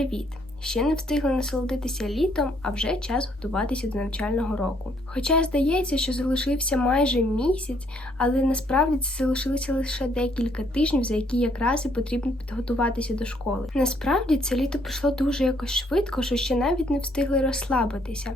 привіт! Ще не встигли насолодитися літом, а вже час готуватися до навчального року. Хоча здається, що залишився майже місяць, але насправді це залишилося лише декілька тижнів, за які якраз і потрібно підготуватися до школи. Насправді це літо пройшло дуже якось швидко, що ще навіть не встигли розслабитися.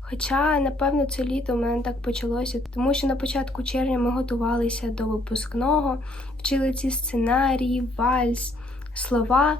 Хоча, напевно, це літо в мене так почалося, тому що на початку червня ми готувалися до випускного, вчили ці сценарії, вальс, слова.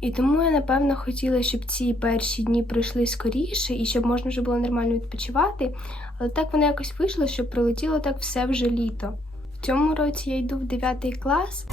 І тому я напевно хотіла, щоб ці перші дні пройшли скоріше і щоб можна вже було нормально відпочивати. Але так воно якось вийшло, що прилетіло так все вже літо. В цьому році я йду в 9 клас,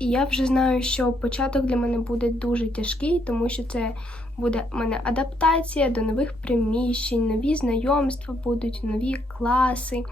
і я вже знаю, що початок для мене буде дуже тяжкий, тому що це буде в мене адаптація до нових приміщень, нові знайомства будуть, нові класи.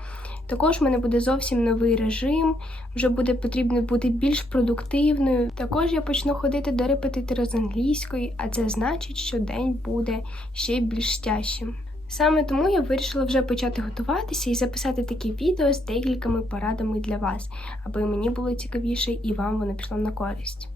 Також в мене буде зовсім новий режим, вже буде потрібно бути більш продуктивною. Також я почну ходити до репетитора з англійської, а це значить, що день буде ще більш тяжчим. Саме тому я вирішила вже почати готуватися і записати такі відео з декількома порадами для вас, аби мені було цікавіше і вам воно пішло на користь.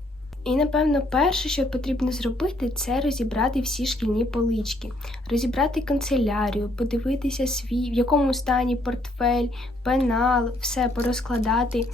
І напевно, перше, що потрібно зробити, це розібрати всі шкільні полички, розібрати канцелярію, подивитися свій, в якому стані портфель, пенал, все порозкладати,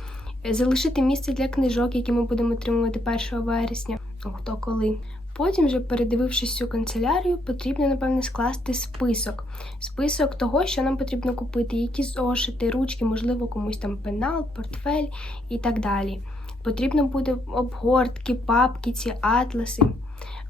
залишити місце для книжок, які ми будемо отримувати 1 вересня, хто коли. Потім, вже передивившись цю канцелярію, потрібно, напевне, скласти список. Список того, що нам потрібно купити, які зошити, ручки, можливо, комусь там пенал, портфель і так далі. Потрібно буде обгортки, папки, ці атласи.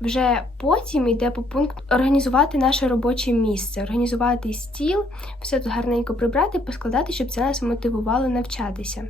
Вже потім йде по пункту організувати наше робоче місце, організувати стіл, все тут гарненько прибрати, поскладати, щоб це нас мотивувало навчатися.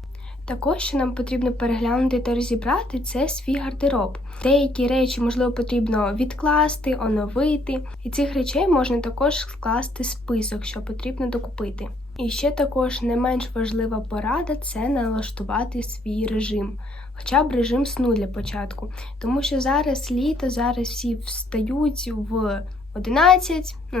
Також, що нам потрібно переглянути та розібрати, це свій гардероб. Деякі речі, можливо, потрібно відкласти, оновити, і цих речей можна також скласти список, що потрібно докупити. І ще також не менш важлива порада це налаштувати свій режим, хоча б режим сну для початку. Тому що зараз літо, зараз всі встають в 11, ну,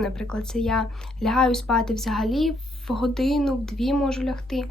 наприклад, це я лягаю спати взагалі в годину, в дві можу лягти.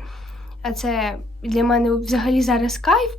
А це для мене взагалі зараз кайф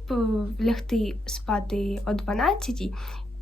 лягти спати о 12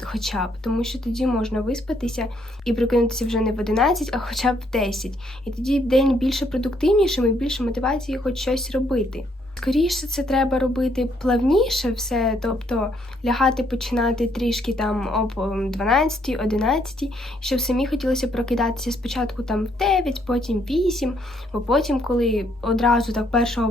хоча б, тому що тоді можна виспатися і прокинутися вже не в 11, а хоча б в 10. І тоді день більше продуктивнішим і більше мотивації хоч щось робити. Скоріше це треба робити плавніше все, тобто лягати починати трішки там об 12-11, щоб самі хотілося прокидатися спочатку там в 9, потім 8, бо потім, коли одразу так 1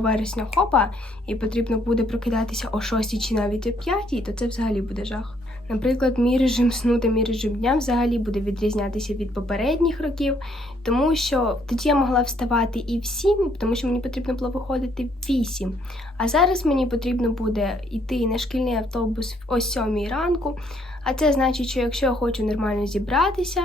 вересня хопа, і потрібно буде прокидатися о 6 чи навіть о 5, то це взагалі буде жах. Наприклад, мій режим сну та мій режим дня взагалі буде відрізнятися від попередніх років, тому що тоді я могла вставати і в 7, тому що мені потрібно було виходити в 8. А зараз мені потрібно буде йти на шкільний автобус о 7 ранку. А це значить, що якщо я хочу нормально зібратися,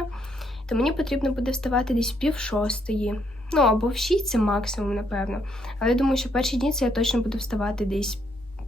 то мені потрібно буде вставати десь пів шостої. Ну або в 6 це максимум, напевно. Але я думаю, що перші дні це я точно буду вставати десь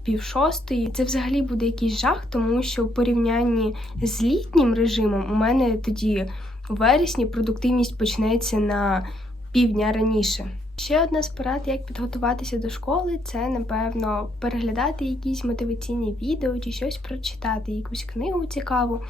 пів шостої. Це взагалі буде якийсь жах, тому що в порівнянні з літнім режимом у мене тоді у вересні продуктивність почнеться на півдня раніше. Ще одна з порад, як підготуватися до школи, це напевно переглядати якісь мотиваційні відео чи щось прочитати, якусь книгу цікаву.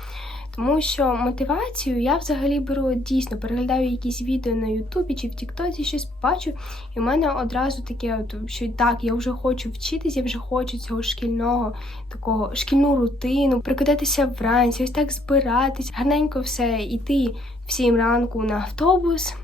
Тому що мотивацію я взагалі беру дійсно, переглядаю якісь відео на Ютубі чи в Тіктоці щось бачу, і в мене одразу таке, от, що так, я вже хочу вчитися, я вже хочу цього шкільного, такого шкільну рутину, прикидатися вранці, ось так збиратись, гарненько все, іти в сім ранку на автобус.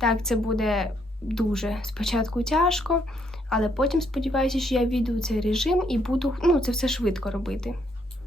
Так, це буде дуже спочатку тяжко, але потім сподіваюся, що я війду цей режим і буду ну, це все швидко робити.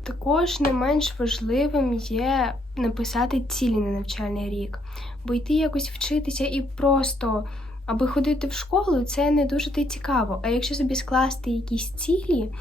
Також не менш важливим є написати цілі на навчальний рік, бо йти якось вчитися і просто аби ходити в школу, це не дуже цікаво. А якщо собі скласти якісь цілі,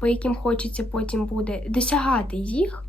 по яким хочеться потім буде досягати їх,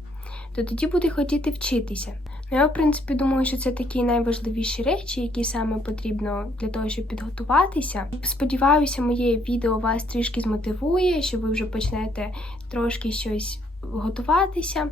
то тоді буде хотіти вчитися. Ну, я, в принципі, думаю, що це такі найважливіші речі, які саме потрібно для того, щоб підготуватися. Сподіваюся, моє відео вас трішки змотивує, що ви вже почнете трошки щось готуватися.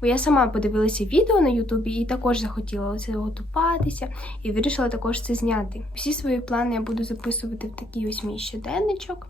Бо я сама подивилася відео на Ютубі і також захотіла це готуватися і вирішила також це зняти. Всі свої плани я буду записувати в такий ось мій щоденничок.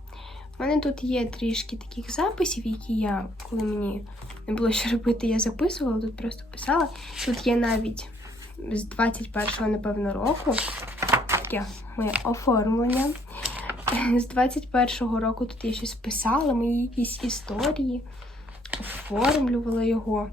У мене тут є трішки таких записів, які я, коли мені не було що робити, я записувала, тут просто писала. Тут є навіть з 21-го, напевно, року таке моє оформлення. З 21-го року тут я щось писала, мої якісь історії, оформлювала його.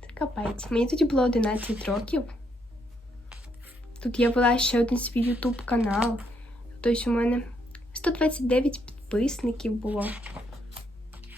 Це капець. Мені тоді було 11 років. Тут я вела ще один свій ютуб канал. Тобто у мене 129 підписників було.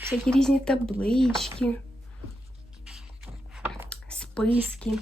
Всякі різні таблички, списки.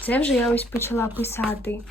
Це вже я ось почала писати.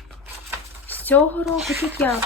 З цього року тут я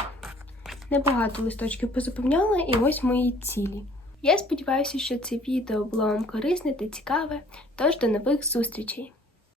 небагато листочків позаповняла, і ось мої цілі. Я сподіваюся, що це відео було вам корисне та цікаве. Тож до нових зустрічей!